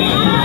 Yeah.